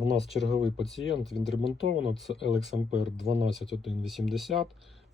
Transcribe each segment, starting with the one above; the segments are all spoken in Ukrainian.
У нас черговий пацієнт відремонтовано. Це Alex Ampere 12180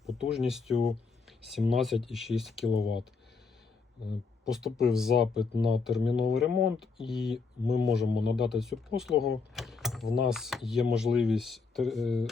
потужністю 17,6 кВт. Е, Поступив запит на терміновий ремонт, і ми можемо надати цю послугу. В нас є можливість е,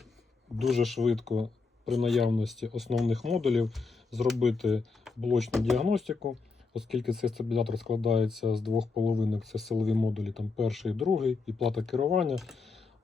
дуже швидко при наявності основних модулів зробити блочну діагностику, оскільки цей стабілятор складається з двох половинок, це силові модулі, там перший і другий, і плата керування.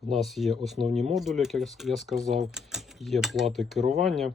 У нас є основні модулі, як я сказав, є плати керування,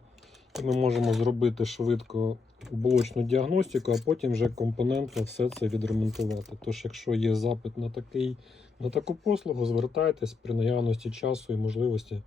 і ми можемо зробити швидко блочну діагностику, а потім вже компонентно все це відремонтувати. Тож, якщо є запит на, такий, на таку послугу, звертайтесь при наявності часу і можливості,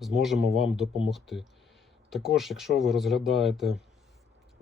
зможемо вам допомогти. Також, якщо ви розглядаєте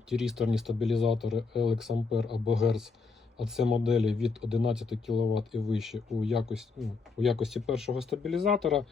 тірісторні стабілізатори Alex Ampere або Hertz, а це моделі від 11 кВт і вище у якості, ну, у якості першого стабілізатора,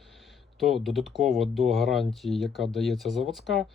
то додатково до гарантії, яка дається заводська,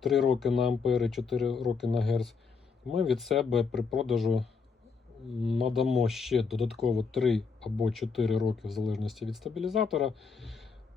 3 роки на ампери, 4 роки на Герц, ми від себе при продажу надамо ще додатково 3 або 4 роки, в залежності від стабілізатора,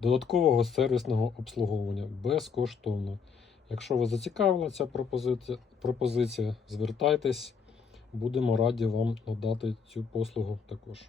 додаткового сервісного обслуговування безкоштовно. Якщо вас зацікавила ця пропозиція, пропозиція, звертайтесь, будемо раді вам надати цю послугу також.